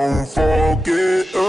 Don't forget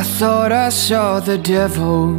I thought I saw the devil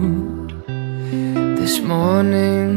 this morning.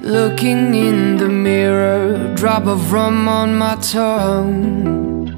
Looking in the mirror, drop of rum on my tongue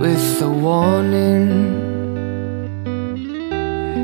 with a warning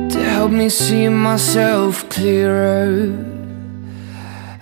to help me see myself clearer.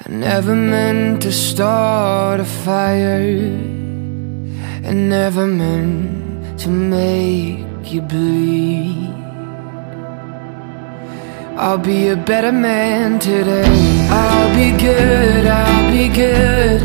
I never meant to start a fire and never meant to make you bleed. I'll be a better man today. I'll be good, I'll be good.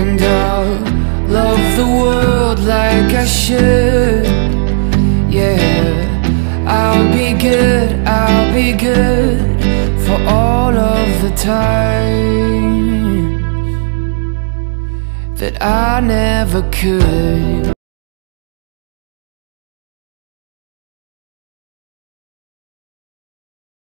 And I'll love the world like I should. Yeah, I'll be good, I'll be good for all of the times that I never could.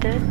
Some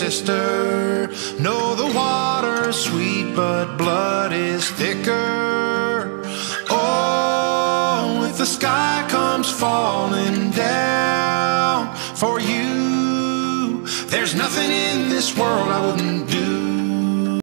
sister, know the water's sweet, but blood is thicker. Oh, if the sky comes falling down for you, there's nothing in this world I wouldn't do.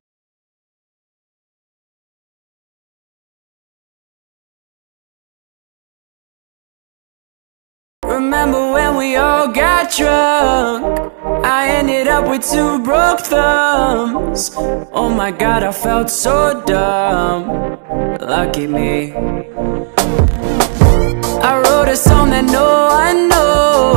Remember when we all got drunk? I ended up with two broke thumbs. Oh my god, I felt so dumb. Lucky me.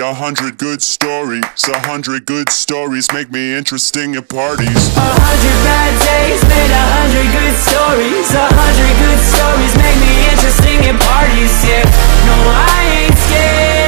A hundred good stories. A hundred good stories make me interesting at parties. A hundred bad days made a hundred good stories. A hundred good stories make me interesting at parties. Yeah, no, I ain't scared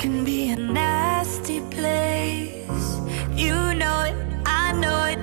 can be a nasty place. You know it, I know it,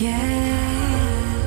yeah.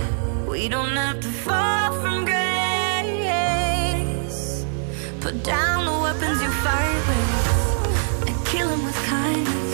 We don't have to fall from grace. Put down the weapons you fight with and kill 'em with kindness.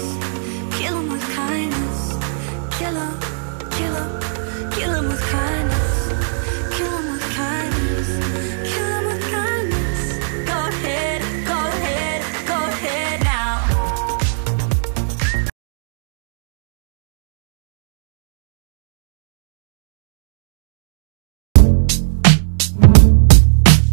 Kill 'em with kindness. Kill 'em, kill 'em, kill 'em with kindness.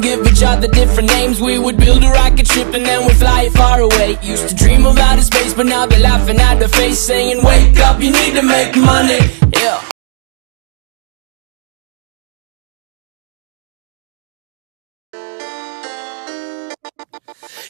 Give each other different names. We would build a rocket ship and then we'd fly it far away. Used to dream of outer space, but now they're laughing at the face, saying, Wake up, you need to make money. Yeah.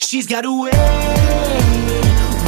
She's got a way.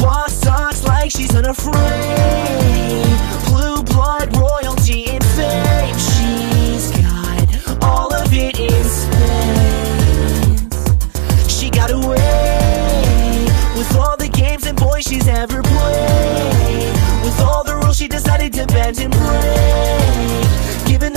Walk talks like she's unafraid.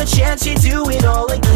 chance you do it all again.